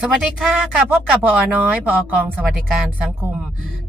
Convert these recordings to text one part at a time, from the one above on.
สวัสดีค่ะค่ะพบกับพอน้อยพอกองสวัสดิการสังคม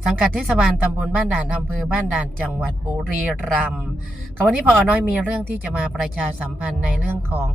สังกัดเทศบาลตำบลบ้านด่านอำเภอบ้านด่านจังหวัดบุรีรัมย์ค่ะวันนี้พอน้อยมีเรื่องที่จะมาประชาสัมพันธ์ในเรื่องของ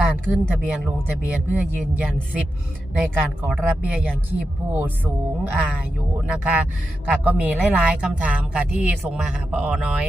การขึ้นทะเบียนลงทะเบียนเพื่อยืนยันสิทธิ์ ในการขอรับเบี้ยยังชีพผู้สูงอายุนะคะค่ะก็มีหลาย ๆคำถามค่ะที่ส่งมาหาพอน้อย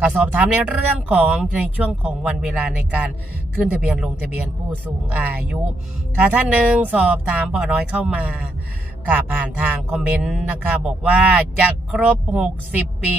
ค่ะสอบถามในเรื่องของในช่วงของวันเวลาในการขึ้นทะเบียนลงทะเบียนผู้สูงอายุค่ะท่านหนึ่งสอบถามพอน้อยเข้ามา ค่ะผ่านทางคอมเมนต์นะคะ บอกว่าจะครบ 60 ปี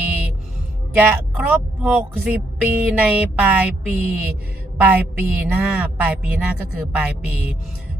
จะครบ 60 ปีในปลายปี ปลายปีหน้า ปลายปีหน้าก็คือปลายปี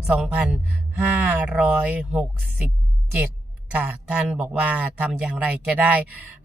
2567 ค่ะ ท่านบอกว่าทำอย่างไรจะได้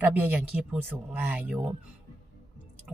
ระเบียบอย่างชีผู้สูงอายุ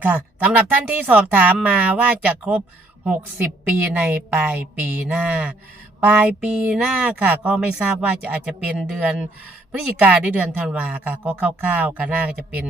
ค่ะสำหรับท่านที่สอบถามมาว่าจะครบ 60 ปีในปลายปีหน้า ปลายปีหน้าค่ะ ก็ไม่ทราบว่าจะอาจจะเป็นเดือนพฤศจิกาหรือเดือนธันวาค่ะ ก็คร่าวๆก็น่าจะเป็น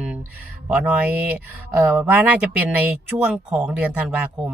ปอน้อยเอ่อว่าน่าจะเป็นในช่วงของเดือนธันวาคม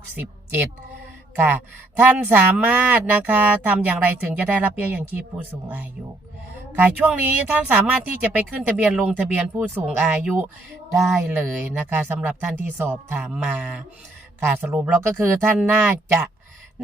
2567 ค่ะ ท่านสามารถนะคะทำอย่างไรถึงจะได้รับเบี้ยยังชีพผู้สูงอายุค่ะช่วงนี้ท่านสามารถที่จะไปขึ้นทะเบียนลงทะเบียนผู้สูงอายุได้เลยนะคะสำหรับท่านที่สอบถามมา ค่ะสรุปแล้วก็คือท่านน่าจะ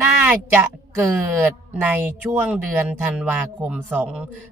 น่าจะเกิดในช่วงเดือนธันวาคม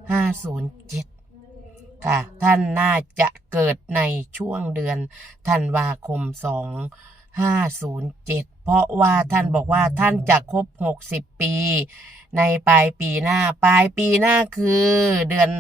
2507 ค่ะ ท่านน่าจะเกิดในช่วงเดือนธันวาคม 2507 เพราะว่าท่านบอกว่าท่านจะครบ 60 ปี ในปลายปีหน้า ปลายปีหน้าคือเดือน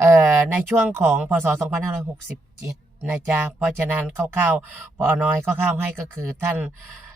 เอ่อในช่วงของพศ 2567 นะจ๊ะเพราะฉะนั้นคร่าวๆพอน้อยคร่าวๆให้ก็คือท่าน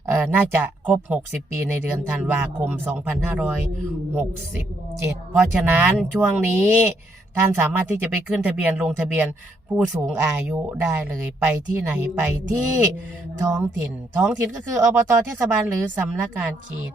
เอ่อน่าจะครบ 60 ปีในเดือนธันวาคม 2567 เพราะฉะนั้นช่วงนี้ ท่านสามารถที่จะไปขึ้นทะเบียนลงทะเบียนผู้สูงอายุได้เลยไปที่ไหนไปที่ท้องถิ่น ท้องถิ่นก็คืออบตเทศบาลหรือสำนักงานเขต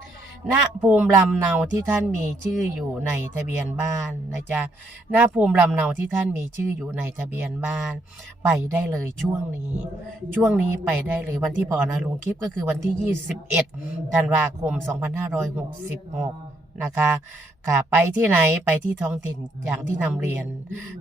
ณภูมิลำเนาที่ท่านมีชื่ออยู่ในทะเบียนบ้านนะจ๊ะณภูมิลำเนาที่ท่านมีชื่ออยู่ในทะเบียนบ้าน ไปได้เลยช่วงนี้ ช่วงนี้ไปได้เลยวันที่พอนะลงคลิปก็คือวันที่ 21ธันวาคม 2566 นะคะค่ะไปที่ไหนไปที่ท้องถิ่นอย่างที่นำเรียน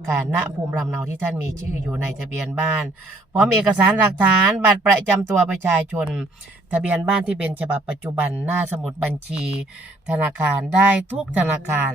ค่ะณภูมิลำเนาที่ท่านมีชื่ออยู่ในทะเบียนบ้านพร้อมเอกสารหลักฐานบัตรประจำตัวประชาชน ทะเบียนบ้านที่เป็นฉบับปัจจุบันหน้าสมุดบัญชี ธนาคารได้ทุกธนาคาร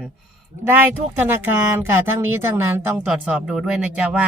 ได้ทุกธนาคารค่ะทั้งนี้ทั้งนั้นต้องตรวจสอบดูด้วยนะจ๊ะว่า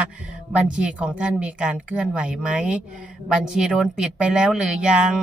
บัญชีของท่านมีการเคลื่อนไหวไหมบัญชีโดนปิดไปแล้วหรือยัง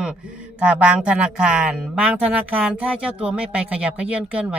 ค่ะบางธนาคาร บางธนาคารถ้าเจ้าตัวไม่ไปขยับขยื่นเคลื่อนไหว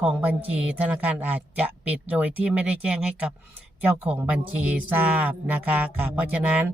ของบัญชี ธนาคารอาจจะปิดโดยที่ไม่ได้แจ้งให้กับ เจ้าของบัญชีทราบนะคะค่ะ เพราะฉะนั้น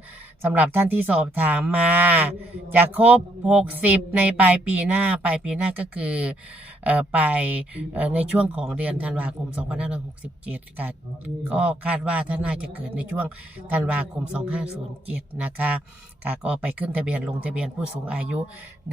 สำหรับท่านที่สอบถามมา จะครบ 60 ในปลายปีหน้า ปลายปีหน้าก็คือไปในช่วงของเดือนธันวาคม 2567ค่ะก็คาดว่าท่านน่าจะเกิดในช่วงธันวาคม 2507 นะคะค่ะก็ไปขึ้นทะเบียนลงทะเบียนผู้สูงอายุ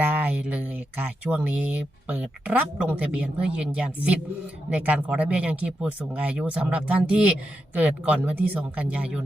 ได้เลยค่ะช่วงนี้เปิดรับลงทะเบียนเพื่อยืนยันสิทธิ์ ในการขอระเบียยังชีพผู้สูงอายุสำหรับท่านที่เกิดก่อนวันที่ 2 กันยายน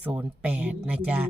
2508 นะจ๊ะ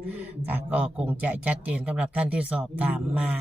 ค่ะก็คงจะชัดเจนสำหรับท่านที่สอบถามมา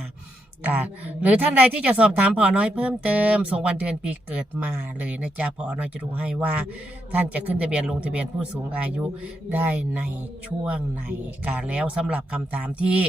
ค่ะหรือท่านใดที่จะสอบถามพอน้อยเพิ่มเติม ส่งวันเดือนปีเกิดมาเลยนะจ๊ะพอน้อยจะดูให้ว่า ท่านจะขึ้นทะเบียนลงทะเบียนผู้สูงอายุได้ในช่วงไหนกาแล้วสำหรับคำถามที่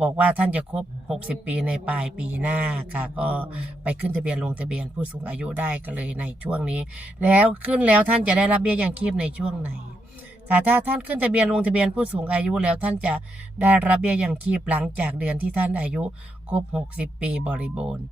บอกว่าท่านจะครบ 60 ปีในปลายปีหน้าค่ะ ก็ไปขึ้นทะเบียนลงทะเบียนผู้สูงอายุได้กันเลยในช่วงนี้ แล้วขึ้นแล้วท่านจะได้รับเบี้ยยังชีพในช่วงไหน ค่ะถ้าท่านขึ้นทะเบียนลงทะเบียนผู้สูงอายุแล้วท่านจะได้รับเบี้ยยังชีพหลังจากเดือนที่ท่านอายุครบ 60 ปีบริบูรณ์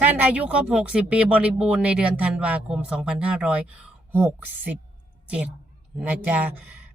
ท่านอายุครบ 60 ปีบริบูรณ์ในเดือนธันวาคม 2567 นะจ๊ะ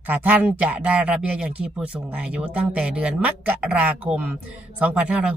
ค่ะท่านจะได้รับเบี้ยยังชีพผู้สูงอายุตั้งแต่เดือนมกราคม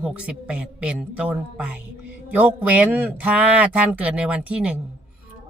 2568 เป็นต้นไป ยกเว้นถ้าท่านเกิดในวันที่หนึ่ง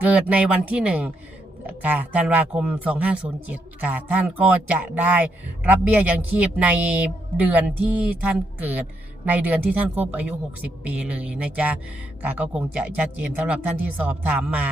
เกิดในวันที่หนึ่ง ค่ะธันวาคม 2507ค่ะท่านก็จะได้รับเบี้ยยังชีพในเดือนที่ท่านเกิด ในเดือนที่ท่านครบอายุ 60 ปีเลยนะจ๊ะก็คงจะชัดเจนสำหรับท่านที่สอบถามมา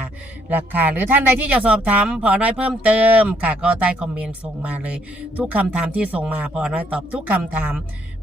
ราคาหรือท่านใดที่จะสอบถามพอน้อยเพิ่มเติมค่ะก็ใต้คอมเมนต์ส่งมาเลย ทุกคำถามที่ส่งมาพอน้อยตอบทุกคำถาม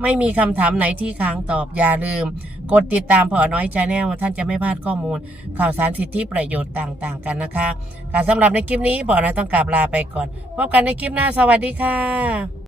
ไม่มีคำถามไหนที่ค้างตอบอย่าลืม กดติดตามพอน้อยชาแนลท่านจะไม่พลาดข้อมูล ข่าวสารสิทธิประโยชน์ต่างๆ กันนะคะค่ะสำหรับในคลิปนี้พอน้อยต้องกลับลาไปก่อนพบกันในคลิปหน้าสวัสดีค่ะ